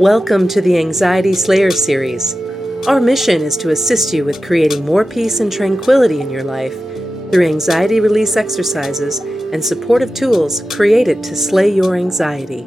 Welcome to the Anxiety Slayer series. Our mission is to assist you with creating more peace and tranquility in your life through anxiety release exercises and supportive tools created to slay your anxiety.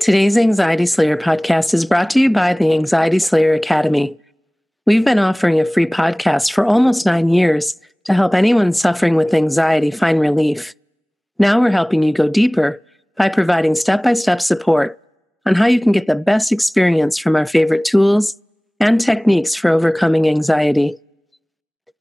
Today's Anxiety Slayer podcast is brought to you by the Anxiety Slayer Academy. We've been offering a free podcast for almost nine years to help anyone suffering with anxiety find relief. Now we're helping you go deeper by providing step by step support on how you can get the best experience from our favorite tools and techniques for overcoming anxiety.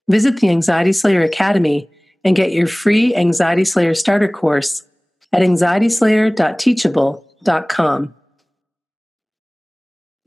Visit the Anxiety Slayer Academy and get your free Anxiety Slayer starter course at anxietyslayer.teachable.com.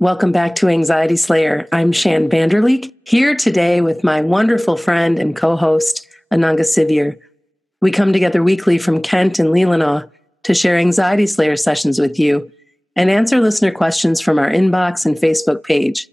Welcome back to Anxiety Slayer. I'm Shann Vander Leek, here today with my wonderful friend and co host, Ananga Sivyer. We come together weekly from Kent and Leelanau to share Anxiety Slayer sessions with you and answer listener questions from our inbox and Facebook page.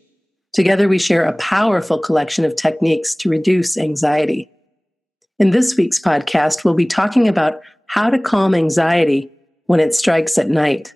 Together, we share a powerful collection of techniques to reduce anxiety. In this week's podcast, we'll be talking about how to calm anxiety when it strikes at night.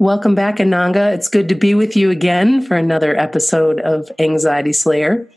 Welcome back, Ananga. It's good to be with you again for another episode of Anxiety Slayer.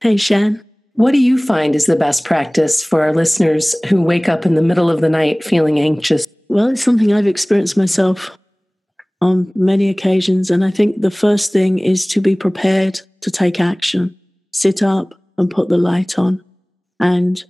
Hey, Shann. What do you find is the best practice for our listeners who wake up in the middle of the night feeling anxious? Well, it's something I've experienced myself on many occasions. And I think the first thing is to be prepared to take action. Sit up and put the light on and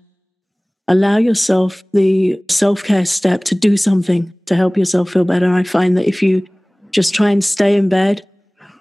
allow yourself the self care step to do something to help yourself feel better. I find that if you just try and stay in bed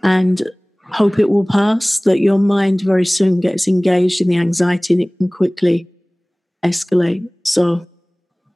and hope it will pass, that your mind very soon gets engaged in the anxiety and it can quickly escalate. So,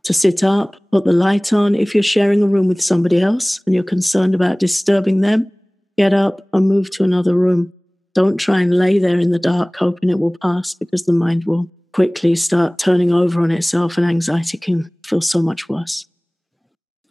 to sit up, put the light on. If you're sharing a room with somebody else and you're concerned about disturbing them, get up and move to another room. Don't try and lay there in the dark hoping it will pass because the mind will quickly start turning over on itself and anxiety can feel so much worse.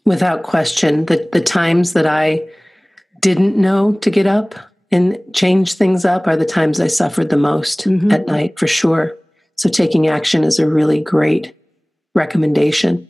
Without question, the, the times that I didn't know to get up and change things up are the times I suffered the most mm-hmm. at night, for sure. So taking action is a really great recommendation.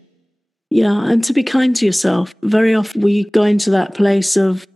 Yeah, and to be kind to yourself. Very often we go into that place of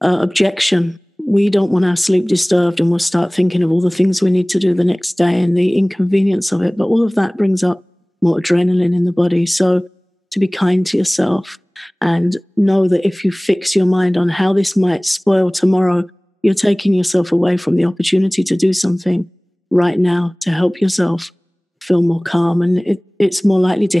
uh, objection. We don't want our sleep disturbed, and we'll start thinking of all the things we need to do the next day and the inconvenience of it. But all of that brings up more adrenaline in the body. So to be kind to yourself and know that if you fix your mind on how this might spoil tomorrow, you're taking yourself away from the opportunity to do something right now to help yourself feel more calm. And it, it's more likely to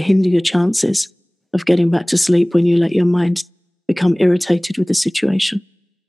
hinder your chances of getting back to sleep when you let your mind become irritated with the situation.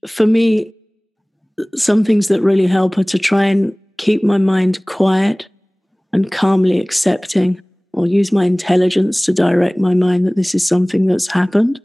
For me, some things that really help are to try and keep my mind quiet and calmly accepting or use my intelligence to direct my mind that this is something that's happened.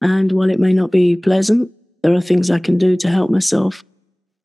And while it may not be pleasant, there are things I can do to help myself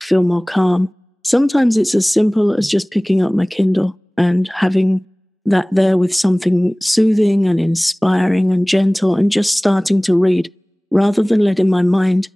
feel more calm. Sometimes it's as simple as just picking up my Kindle and having that there with something soothing and inspiring and gentle and just starting to read rather than letting my mind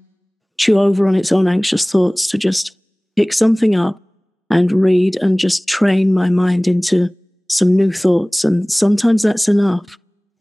chew over on its own anxious thoughts to just pick something up and read and just train my mind into some new thoughts. And sometimes that's enough.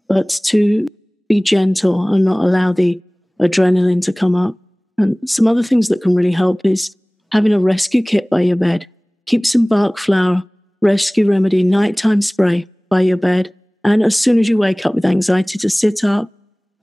But to be gentle and not allow the adrenaline to come up. And some other things that can really help is having a rescue kit by your bed. Keep some Bach flower, rescue remedy, nighttime spray by your bed. And as soon as you wake up with anxiety, to sit up,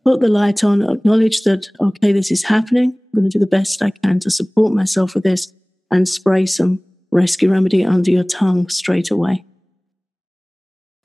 put the light on, acknowledge that, okay, this is happening. Going to do the best I can to support myself with this and spray some rescue remedy under your tongue straight away.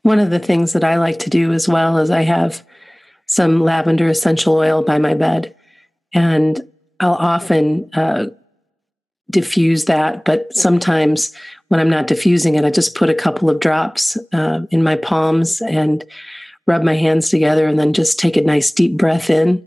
One of the things that I like to do as well is I have some lavender essential oil by my bed, and I'll often uh, diffuse that. But sometimes when I'm not diffusing it, I just put a couple of drops uh, in my palms and rub my hands together, and then just take a nice deep breath in.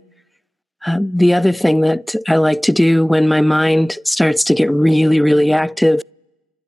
Uh, the other thing that I like to do when my mind starts to get really, really active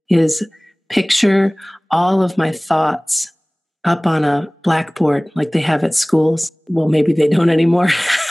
is picture all of my thoughts up on a blackboard like they have at schools. Well, maybe they don't anymore,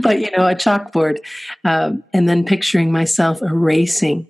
but you know, a chalkboard. Um, and then picturing myself erasing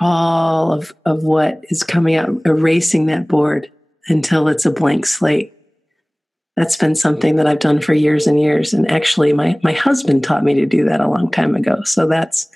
all of, of what is coming out, erasing that board until it's a blank slate. That's been something that I've done for years and years. And actually, my, my husband taught me to do that a long time ago. So that's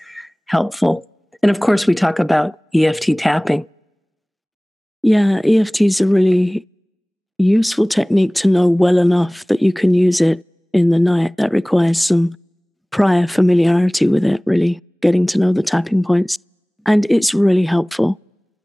helpful. And of course, we talk about EFT tapping. Yeah, EFT is a really useful technique to know well enough that you can use it in the night. That requires some prior familiarity with it, really getting to know the tapping points. And it's really helpful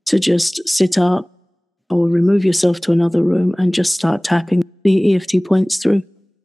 to just sit up or remove yourself to another room and just start tapping the EFT points through,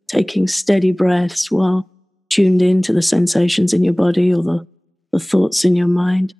taking steady breaths while tuned in to the sensations in your body or the, the thoughts in your mind.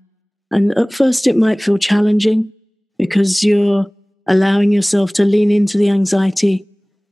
And at first, it might feel challenging because you're allowing yourself to lean into the anxiety.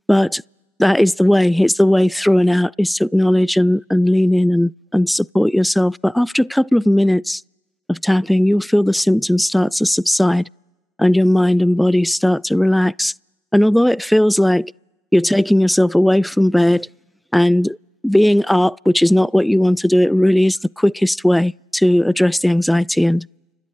But that is the way. It's the way through and out is to acknowledge and, and lean in and, and support yourself. But after a couple of minutes of tapping, you'll feel the symptoms start to subside and your mind and body start to relax. And although it feels like you're taking yourself away from bed and being up, which is not what you want to do, it really is the quickest way to address the anxiety and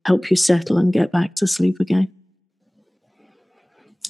help you settle and get back to sleep again.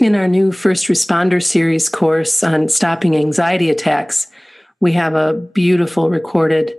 In our new first responder series course on stopping anxiety attacks, we have a beautiful recorded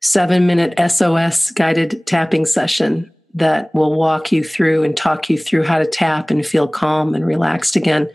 seven minute SOS guided tapping session that will walk you through and talk you through how to tap and feel calm and relaxed again.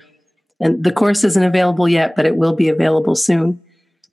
And the course isn't available yet, but it will be available soon.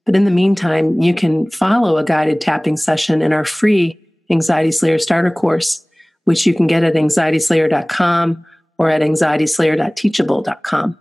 But in the meantime, you can follow a guided tapping session in our free Anxiety Slayer starter course, which you can get at anxietyslayer.com or at anxietyslayer.teachable.com.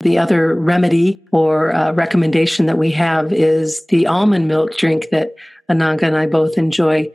The other remedy or uh, recommendation that we have is the almond milk drink that Ananga and I both enjoy.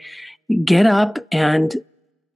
Get up and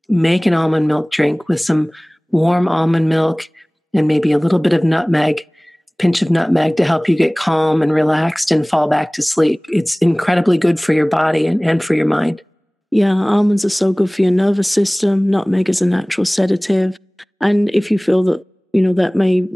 make an almond milk drink with some warm almond milk and maybe a little bit of nutmeg, pinch of nutmeg to help you get calm and relaxed and fall back to sleep. It's incredibly good for your body and, and for your mind. Yeah, almonds are so good for your nervous system. Nutmeg is a natural sedative. And if you feel that, you know, that may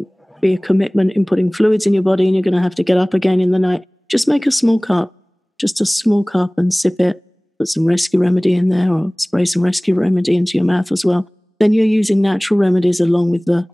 be a commitment in putting fluids in your body and you're going to have to get up again in the night, just make a small cup, just a small cup and sip it. Put some rescue remedy in there or spray some rescue remedy into your mouth as well. Then you're using natural remedies along with the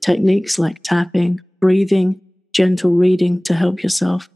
techniques like tapping, breathing, gentle reading to help yourself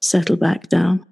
settle back down.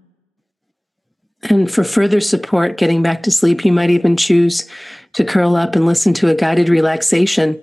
And for further support getting back to sleep, you might even choose to curl up and listen to a guided relaxation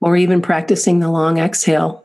or even practicing the long exhale.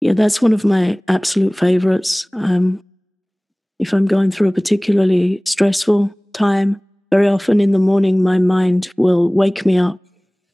Yeah, that's one of my absolute favorites. Um, if I'm going through a particularly stressful time, very often in the morning, my mind will wake me up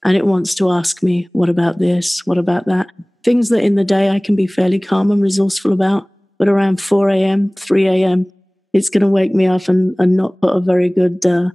and it wants to ask me, What about this? What about that? Things that in the day I can be fairly calm and resourceful about, but around 4 a.m., 3 a.m., it's going to wake me up and, and not put a very good uh,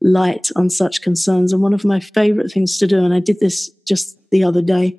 light on such concerns. And one of my favorite things to do, and I did this just the other day,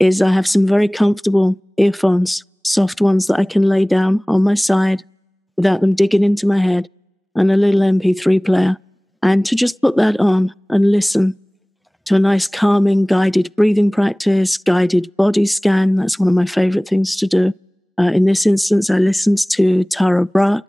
is I have some very comfortable earphones, soft ones that I can lay down on my side without them digging into my head, and a little MP3 player. And to just put that on and listen to a nice calming guided breathing practice, guided body scan. That's one of my favorite things to do. Uh, in this instance, I listened to Tara Brach,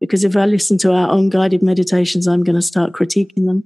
because if I listen to our own guided meditations, I'm going to start critiquing them.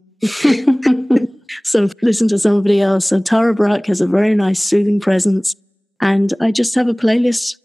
so listen to somebody else. So Tara Brach has a very nice soothing presence. And I just have a playlist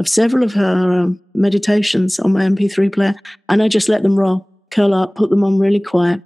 of several of her um, meditations on my MP3 player. And I just let them roll, curl up, put them on really quiet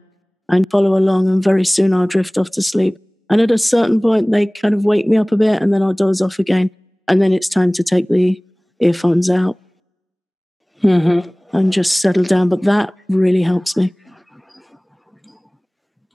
and follow along. And very soon I'll drift off to sleep. And at a certain point, they kind of wake me up a bit and then I'll doze off again. And then it's time to take the earphones out. Mm-hmm and just settle down. But that really helps me.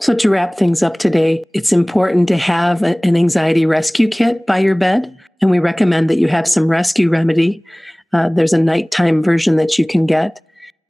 So, to wrap things up today, it's important to have an anxiety rescue kit by your bed. And we recommend that you have some rescue remedy. Uh, there's a nighttime version that you can get.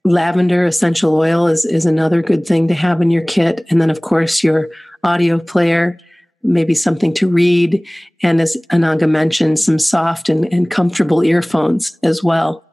Lavender essential oil is, is another good thing to have in your kit. And then, of course, your audio player, maybe something to read. And as Ananga mentioned, some soft and, and comfortable earphones as well.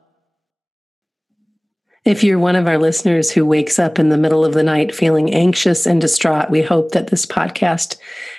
If you're one of our listeners who wakes up in the middle of the night feeling anxious and distraught, we hope that this podcast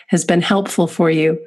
has been helpful for you.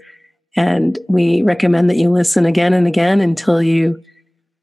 And we recommend that you listen again and again until you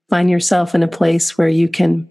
find yourself in a place where you can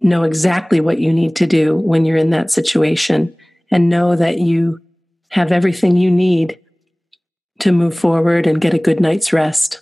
know exactly what you need to do when you're in that situation and know that you have everything you need to move forward and get a good night's rest.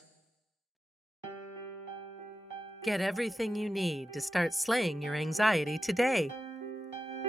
Get everything you need to start slaying your anxiety today.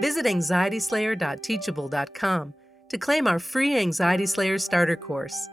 Visit anxietyslayer.teachable.com to claim our free Anxiety Slayer starter course.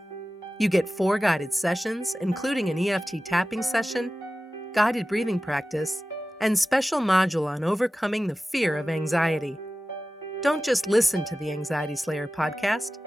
You get four guided sessions, including an EFT tapping session, guided breathing practice, and special module on overcoming the fear of anxiety. Don't just listen to the Anxiety Slayer podcast.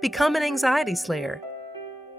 Become an Anxiety Slayer.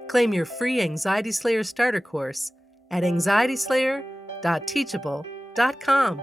Claim your free Anxiety Slayer starter course at anxietyslayer.teachable.com.